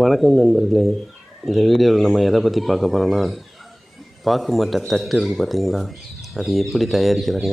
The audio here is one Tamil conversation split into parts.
வணக்கம் நண்பர்களே. இந்த வீடியோவில் நம்ம எதை பற்றி பார்க்க போகிறோன்னா பாக்கு மட்டை தட்டு இருக்குது பார்த்தீங்களா அது எப்படி தயாரிக்கிறாங்க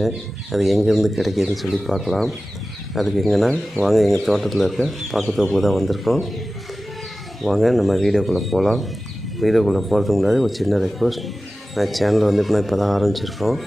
அது எங்கேருந்து கிடைக்கிதுன்னு சொல்லி பார்க்கலாம். அதுக்கு எங்கன்னா வாங்க எங்கள் தோட்டத்தில் இருக்க பாக்குத்தோப்பு தான் வந்திருக்கோம். வாங்க நம்ம வீடியோக்குள்ளே போகலாம் வீடியோக்குள்ளே போகிறதுக்கு முன்னாடி ஒரு சின்ன ரெக்வஸ்ட் நான் சேனல் வந்து எப்படின்னா இப்போ தான் ஆரம்பிச்சிருக்கோம்.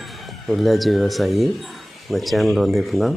வில்லேஜ் விவசாயி. இந்த சேனல் வந்து எப்படின்னா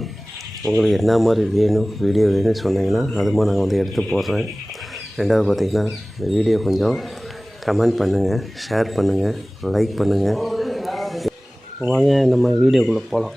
உங்களுக்கு என்ன மாதிரி வேணும் வீடியோ வேணும்னு சொன்னீங்கன்னா அது மாதிரி நாங்கள் வந்து எடுத்து போடுறேன். ரெண்டாவது பார்த்திங்கன்னா இந்த வீடியோ கொஞ்சம் கமெண்ட் பண்ணுங்கள் ஷேர் பண்ணுங்கள் லைக் பண்ணுங்கள் வாங்க நம்ம வீடியோக்குள்ளே போகலாம்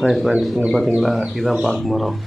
ஹாய் ஃப்ரெண்ட்ஸ் இங்கே பார்த்தீங்களா? இதுதான் பார்க்க மரம்.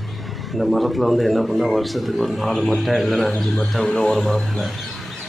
இந்த மரத்தில் வந்து என்ன பண்ணால் வருஷத்துக்கு ஒரு நாலு மட்டை இல்லைன்னா அஞ்சு மட்டை உள்ள ஒரு மரத்தில்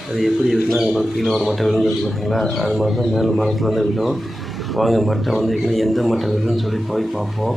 அது எப்படி இருக்குன்னா இங்கே கீழே ஒரு மட்டை விழுந்துருக்கு பார்த்தீங்களா? அது மாதிரி தான் மேலே மரத்தில் வந்து விழும். வாங்க மட்டை வந்து எப்படின்னா எந்த மட்டை விழுன்னு சொல்லி போய் பார்ப்போம்.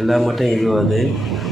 எல்லா மட்டையும் இழுவாது.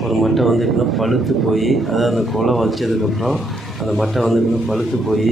ஒரு மட்டை வந்து எப்படின்னா பழுத்து போய் அதாவது அந்த குலை வச்சதுக்கப்புறம் அந்த மட்டை வந்து எப்படின்னா பழுத்து போய்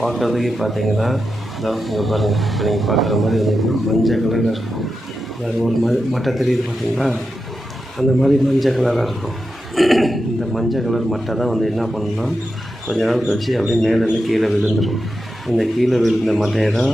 பார்க்குறதுக்கே பார்த்தீங்கன்னா இங்கே பாருங்கள் இப்போ நீங்கள் பார்க்குற மாதிரி வந்து எப்படின்னா மஞ்சள் கலரில் இருக்கும். அது ஒரு ம மட்டை தெரியுது பார்த்தீங்களா? அந்த மாதிரி மஞ்சள் கலராக இருக்கும். இந்த மஞ்சள் கலர் மட்டை தான் வந்து என்ன பண்ணணும்னா கொஞ்ச நாள் கழிச்சு அப்படியே மேலேருந்து கீழே விழுந்துடும் இந்த கீழே விழுந்த மட்டையை தான்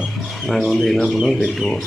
நாங்கள் வந்து என்ன பண்ணுவோம் வெட்டுவோம்.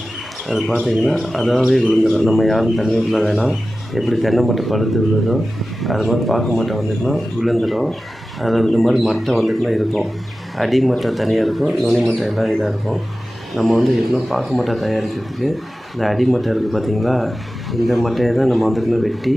அது பார்த்தீங்கன்னா அதாவே விழுந்துடும் நம்ம யாரும் தண்ணி விட வேணாம். எப்படி தென்னை மட்டை பழுத்து விழுதோ அது மாதிரி பாக்கு மட்டை வந்துட்டுனா விழுந்துடும். அதில் இந்த மாதிரி மட்டை வந்துட்டுனா இருக்கும். அடி மட்டை தனியாக இருக்கும் நுனி மட்டை எல்லாம் இதாக இருக்கும். நம்ம வந்து எப்படின்னா பாக்கு மட்டை தயாரிக்கிறதுக்கு இந்த அடி மட்டை இருக்குது பார்த்தீங்களா? இந்த மட்டையை தான் நம்ம வந்துட்டுனா வெட்டி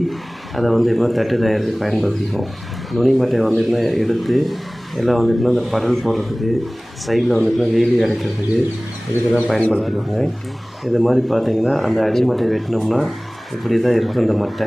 அதை வந்து எப்படின்னா தட்டு தயாரித்து பயன்படுத்திக்குவோம் நுனி மட்டையை வந்துட்டுனா எடுத்து எல்லாம் வந்துட்டுனா இந்த படல் போடுறதுக்கு சைடில் வந்துட்டுனா வேலி அடைக்கிறதுக்கு இதுக்கு தான் பயன்படுத்திக்குவாங்க இது மாதிரி பார்த்தீங்கன்னா அந்த அடி மட்டையை வெட்டினோம்னா இப்படி தான் இருக்கும் இந்த மட்டை.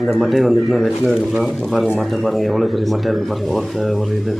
இந்த மட்டையை வந்துட்டுனா வெட்டினதுக்கப்புறம் பாருங்கள் மட்டை பாருங்கள் எவ்வளோ பெரிய மட்டை இருக்குது பாருங்கள் ஒரு ஒரு இது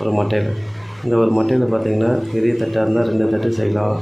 ஒரு மட்டையில். இந்த ஒரு மட்டையில் பார்த்தீங்கன்னா பெரிய தட்டாக இருந்தால் ரெண்டு தட்டு செய்யலாம்.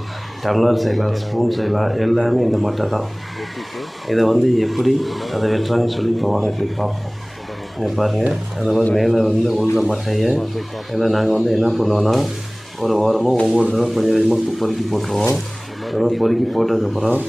டம்ளர் செய்யலாம் ஸ்பூன் செய்யலாம். எல்லாமே இந்த மட்டை தான். இதை வந்து எப்படி அதை வெட்டுறாங்கன்னு சொல்லி இப்போ வாங்க போய் பார்ப்போம். இங்கே பாருங்கள் அந்த மாதிரி மேலே வந்து உள்ள மட்டையை இதை நாங்கள் வந்து என்ன பண்ணுவோன்னா ஒரு ஓரமாக ஒவ்வொரு தடவை கொஞ்சம் கொஞ்சமாக பொறுக்கி போட்டுருவோம். இந்த பொறுக்கி போட்டதுக்கப்புறம்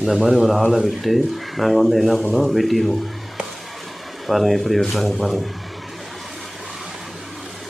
இந்த மாதிரி ஒரு ஆளை விட்டு நாங்கள் வந்து என்ன பண்ணுவோம்? வெட்டிடுவோம். பாருங்கள் எப்படி வெட்டுறாங்க பாருங்கள்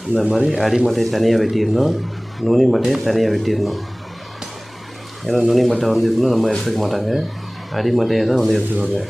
இந்த மாதிரி அடி மட்டையை தனியாக வெட்டிடணும். நுனி மட்டையை தனியாக வெட்டிடணும். ஏன்னா நுனி மட்டை வந்து இன்னும் நம்ம எடுத்துக்க மாட்டாங்க. அடி மட்டையை தான் வந்து எடுத்துக்குவாங்க.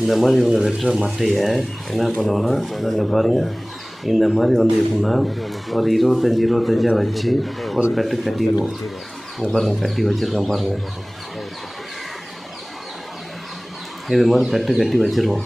இந்த மாதிரி இவங்க வெட்டுற மட்டையை என்ன பண்ணுவோன்னா இங்கே பாருங்கள் இந்த மாதிரி வந்து எப்படின்னா ஒரு இருபத்தஞ்சி இருபத்தஞ்சாக வச்சு ஒரு கட்டு கட்டிடுவோம். இங்கே பாருங்கள் கட்டி வச்சுருக்கேன் பாருங்கள் இது மாதிரி கட்டு கட்டி வச்சுருவோம்.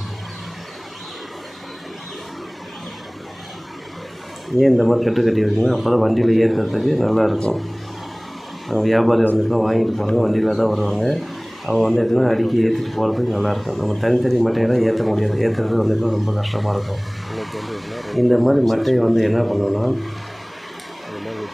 ஏன் இந்த மாதிரி கட்டு கட்டி வைக்கணும் அப்போ தான் வண்டியில் ஏற்றுறதுக்கு நல்லாயிருக்கும் வியாபாரி வந்துட்டு வாங்கிட்டு போகிறாங்க வண்டியில் தான் வருவாங்க. அவங்க வந்து எப்படின்னா அடிக்கி ஏற்றிட்டு போகிறதுக்கு நல்லாயிருக்கும் நம்ம தனித்தனி மட்டையெல்லாம் ஏற்ற முடியாது. ஏற்றுறது வந்து ரொம்ப கஷ்டமாக இருக்கும். இந்த மாதிரி மட்டையை வந்து என்ன பண்ணோன்னா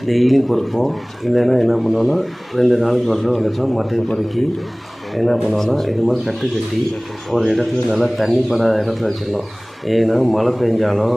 டெய்லியும் பொறுப்போம். இல்லைன்னா என்ன பண்ணுவோன்னா ரெண்டு நாளைக்கு ஒரு தடவை வந்துட்டோம் மட்டையை பொறுக்கி என்ன பண்ணுவோன்னா இது மாதிரி கட்டு கட்டி ஒரு இடத்துல நல்லா தண்ணி படாத இடத்துல வச்சிடணும். ஏன்னா மழை பெஞ்சாலோ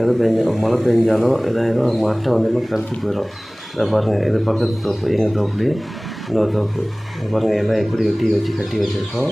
எது பெஞ்ச மழை பெஞ்சாலோ இதாயிரும் மட்டை வந்து கருத்து போயிடும். இதை பாருங்கள் இது பக்கத்து தோப்பு எங்கள் தோப்புலேயே. இன்னொரு தோப்பு பாருங்கள் எல்லாம் எப்படி வெட்டி வச்சு கட்டி வச்சுருக்கோம்.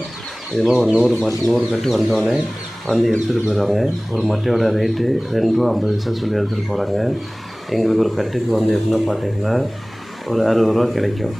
இது மாதிரி ஒரு நூறு மட் நூறு கட்டு வந்தோடனே வந்து எடுத்துகிட்டு போயிடுவாங்க. ஒரு மட்டையோட ரேட்டு ரெண்டு ரூபா ஐம்பது பைசா சொல்லி எடுத்துகிட்டு போகிறாங்க எங்களுக்கு ஒரு கட்டுக்கு வந்து எப்படின்னா பார்த்தீங்கன்னா ஒரு அறுபது ரூபா கிடைக்கும்.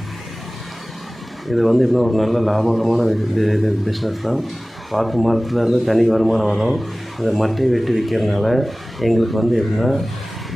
இது வந்து இன்னும் ஒரு நல்ல லாபகரமான இது இது பிஸ்னஸ் தான். பாக்கு மரத்துலேருந்து தனி வருமானம் வரும். இந்த மட்டையை வெட்டி விற்கிறதுனால எங்களுக்கு வந்து எப்படின்னா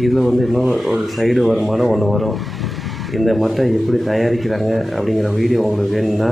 இதில் வந்து இன்னும் ஒரு சைடு வருமானம் ஒன்று வரும். இந்த மட்டை எப்படி தயாரிக்கிறாங்க அப்படிங்கிற வீடியோ உங்களுக்கு வேணும்னா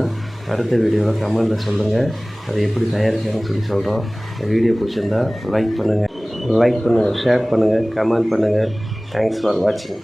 அடுத்த வீடியோவில் கமெண்ட்டில் சொல்லுங்கள் அதை எப்படி தயாரிக்கிறாங்கன்னு சொல்லி சொல்கிறோம் இந்த வீடியோ பிடிச்சிருந்தா லைக் பண்ணுங்கள் லைக் பண்ணுங்கள் ஷேர் பண்ணுங்கள் கமெண்ட் பண்ணுங்கள் தேங்க்ஸ் ஃபார் வாட்சிங்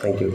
தேங்க்யூ